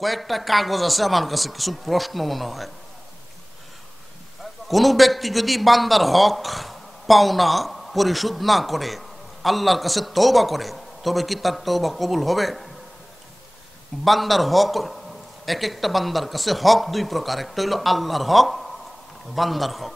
কয়েকটা কাগজ আছে আমার কাছে, কিছু প্রশ্ন মনে হয়। কোনো ব্যক্তি যদি বান্দার হক, পাওনা পরিশোধ না করে, আল্লাহর কাছে তৌবা করে, তবে কি তার তৌবা কবুল হবে? বান্দার হক এক একটা বান্দার কাছে হক দুই প্রকার। একটা হইল আল্লাহর হক, বান্দার হক।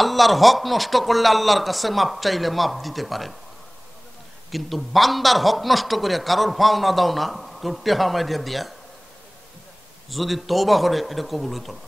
আল্লাহর হক নষ্ট করলে আল্লাহর কাছে মাপ চাইলে মাপ দিতে পারেন কিন্তু বান্দার হক নষ্ট করে কারোর ফাও না দাও না কেউ টেহা মাইরিয়া দিয়া যদি তৌবা করে, এটা কবুল হইত না।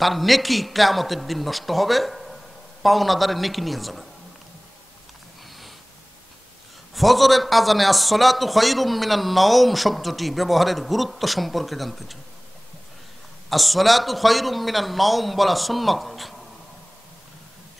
তার নেকি কেয়ামতের দিন নষ্ট হবে, পাওনাদারে নেকি নিয়ে যাবে। ফজরের আজানে আসলাতু খৈরুম মিনান নওম শব্দটি ব্যবহারের গুরুত্ব সম্পর্কে জানতে চাই। আসলাতু খৈরুম মিনান নওম বলা সুন্নত।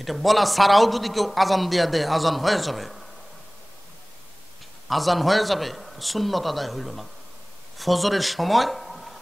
এটা বলা ছাড়াও যদি কেউ আজান দিয়া দেয় আজান হয়ে যাবে। আজান হয়ে যাবে, সুন্নত আদায় হইল না। ফজরের সময়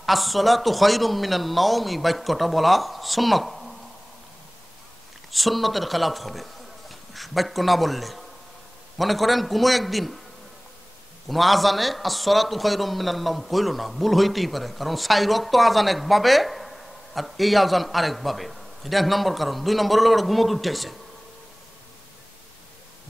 আসলাতু খৈরুম মিনান নওম এই বাক্যটা বলা সুন্নত। সুন্নতের খেলাফ হবে। বাক্য না বললে। মনে করেন কোনো একদিন কোনো আজানে আসরাতু খৈরুম মিনান নাম কইল না, ভুল হইতেই পারে। কারণ সাইরত তো আজান একভাবে আর এই আজান আরেকভাবে। এটা এক নম্বর কারণ। দুই নম্বর হলো ঘুমত উঠাইছে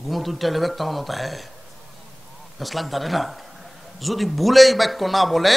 ঘুমত উঠাইলে ব্যক্ত মতো হ্যাঁ। লাগ ধরে না যদি ভুলেই বাক্য না বলে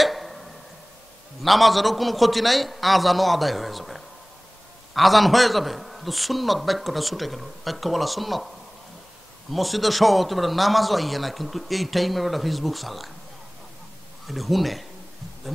নামাজেরও কোনো ক্ষতি নাই, আজানও আদায় হয়ে যাবে। আজান হয়ে যাবে, কিন্তু সুন্নত বাক্যটা ছুটে গেল। বাক্য বলা সুন্নত। মসজিদের সহ তো বেটা নামাজও আইয়ে না, কিন্তু এই টাইমে বেটা ফেসবুক চালায়। এটা হুনে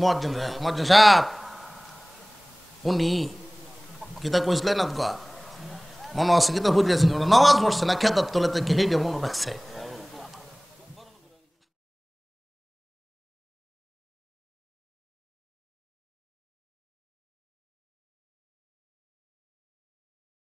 মর্জন রে মর্জন সাহেব, শুনি। কিতা কইসলে না মনে আছে কিতা আছে নামাজ পড়ছে না, খেতার তলে থেকে হেঁটে মনে রাখছে।